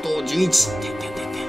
加藤純一てんてんてんてん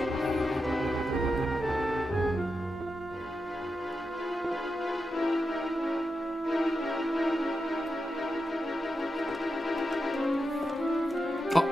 あ。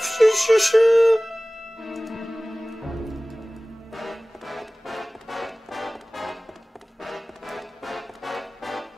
シュシュシ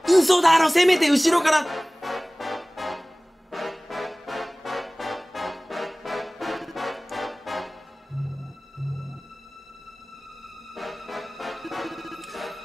ュ嘘だろせめて後ろから。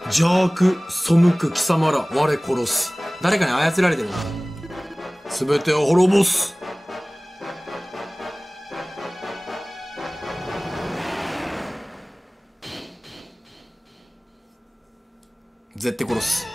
邪悪背く貴様ら我殺す。誰かに操られてるな全てを滅ぼす。絶対殺す。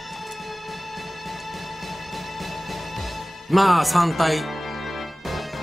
まあ3体。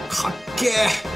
かっけえ。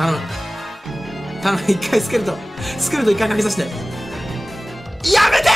頼む。頼む。一回スケルトスケルト一回かけさせて。やめて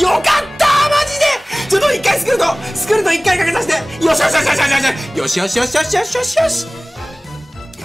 よかったマジで!ちょっと一回スケルトスケルト一回かけさせて。よしよしよしよしよし。よしよしよしよしよしよし。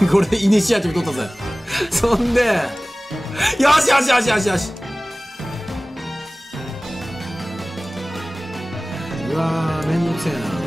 これイニシアチブ取ったぜ。そんでよしよしよしよしよし。うわーめんどくせえな。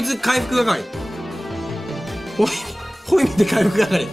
こいつ回復係。ほいほい見て回復係。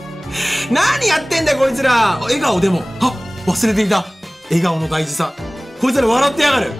何やってんだこいつら。笑顔でも。あ忘れていた。笑顔の大事さ。こいつら笑ってやがる。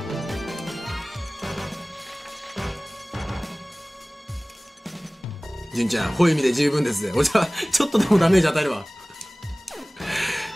純ちゃんホイミで十分ですぜ。おじゃちょっとでもダメージ与えるわ。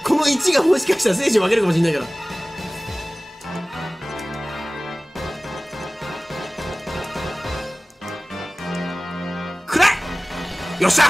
この1がもしかしたら聖地を分けるかもしんないから。よっしゃ！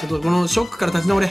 ちょっとこのショックから立ち直れ。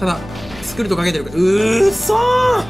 ただスクルトかけてるからうーそー！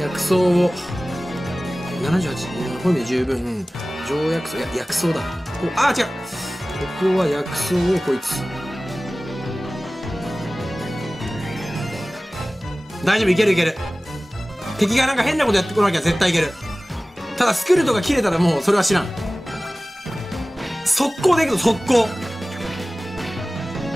薬草を。78本で十分。条薬草。いや薬草だ。こうあー違う。ここは薬草をこいつ大丈夫いけるいける。敵がなんか変なことやってこなきゃ絶対いける。ただスクルとか切れたらもうそれは知らん。速攻でいくぞ速攻。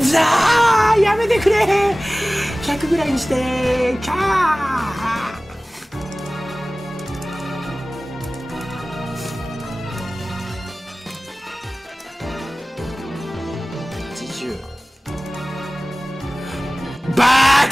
じゃあやめてくれ。100ぐらいにしてキャー。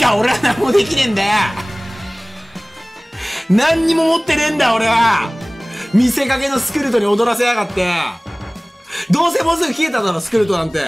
ーカ俺は何もできねえんだよ。何にも持ってねえんだ俺は。見せかけのスクルトに踊らせやがって。どうせもうすぐ消えただろスクルトなんて。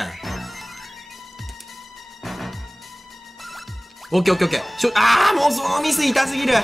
オッケーオッケーオッケー。ああもうそのミス痛すぎる。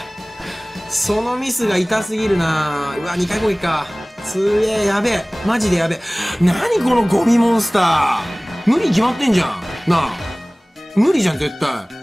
そのミスが痛すぎるな。うわ2回攻撃か。つえやべえ。マジでやべえ。何このゴミモンスター。無理決まってんじゃん。なあ。無理じゃん絶対。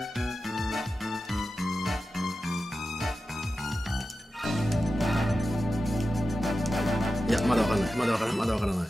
いやまだわかんない。まだわからない。まだわからない。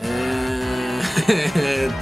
えー えーっ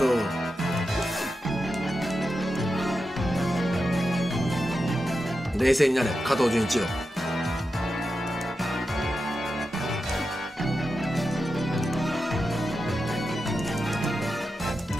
と。冷静になれ。加藤純一郎。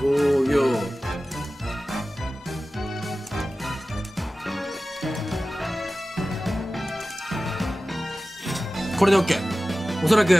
おーよこれで OK おそらく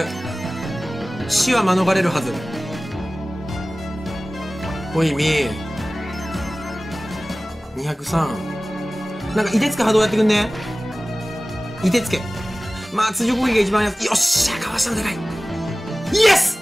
死は免れるはず。おいみ203なんかいてつけ波動やってくんね。いてつけ。まあ通常攻撃が一番やよっしゃかわしたのでかい。イエス!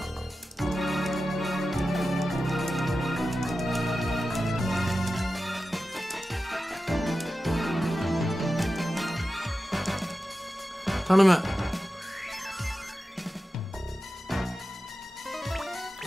頼む。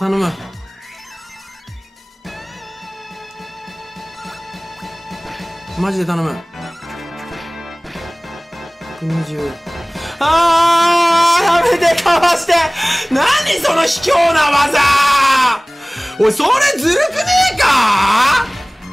頼む。マジで頼む。120あーやめてかわして。何その卑怯な技。おいそれずるくねえか？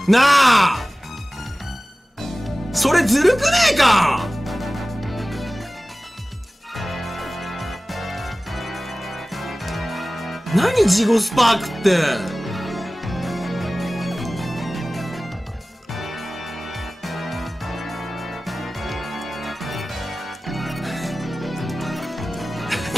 なあ。それずるくねえか？何ジゴスパークって。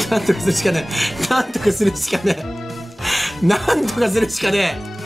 なんとかするしかねえ。なんとかするしかねえ。なんとかするしかねえ。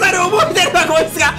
ーメガザル覚えてるわこいつが。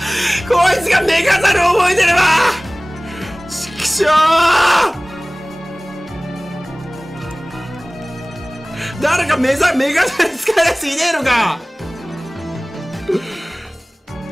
こいつがメガザル覚えてるわ。ちくしょー誰かメザメガザル使えやついねえのか。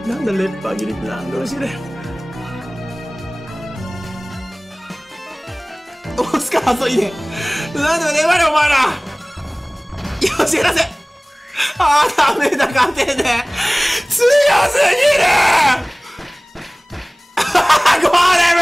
なんだレッパー切りってなんどうしてくれ。オスカー遅いね。なんで粘れお前ら。よしやらせ。あーダメだ勝てね強すぎるゴーレム。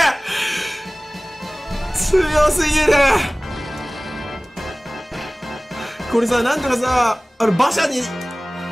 強すぎるこれさなんとかさあの馬車に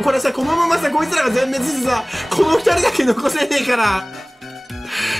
これさこのままさこいつらが全滅してさこの二人だけ残せねえから。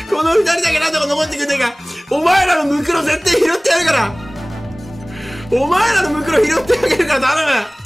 この二人だけなんとか残ってくんねえかお前らのムクロ絶対拾ってやるから。お前らのムクロ拾ってあげるから頼む。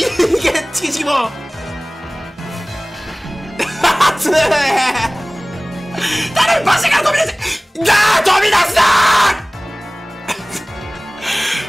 いけチキチキも熱い誰馬車から飛び出せだー飛び出すな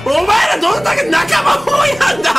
お前らどんだけ仲間多いなんだ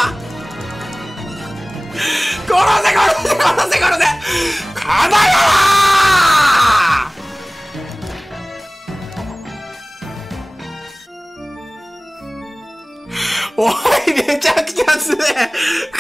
殺せ殺せ殺せ殺せかなおいめちゃくちゃ強え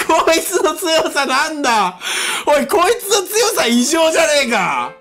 こいつの強さなんだ。おいこいつの強さ異常じゃねえか。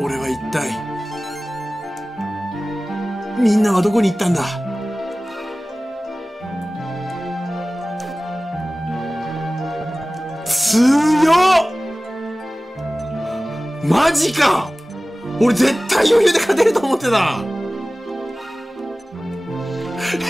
俺は一体みんなはどこに行ったんだ？強っ！マジか！俺絶対余裕で勝てると思ってた。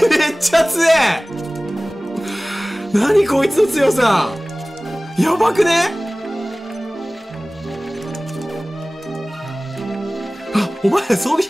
めっちゃ強え何こいつの強さ。やばくね。あお前ら装備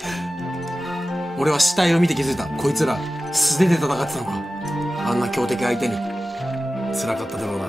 俺は死体を見て気づいた。こいつら素手で戦ってたのか。あんな強敵相手に。辛かっただろうな。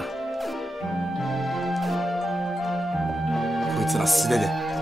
こいつら素手で。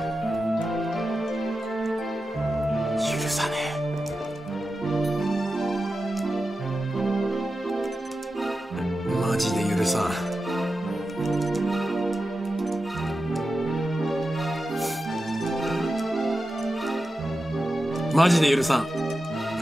マジで許さん。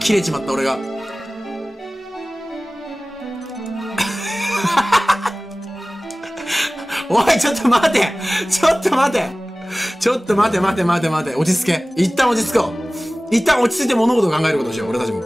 切れちまった俺が。おいちょっと待て。ちょっと待て。ちょっと待て待て待て待て。落ち着け。一旦落ち着こう。一旦落ち着いて物事を考えることしよう。俺たちも。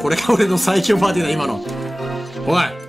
これが俺の最強パーティーだ今の。おい。